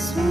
sweet.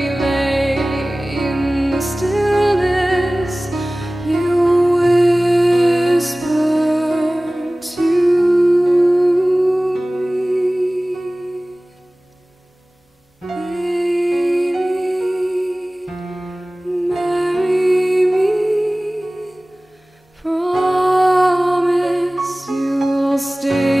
stay.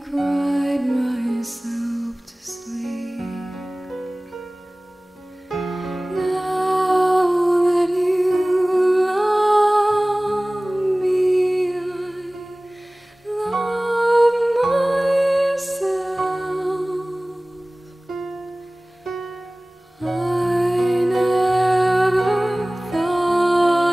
growth.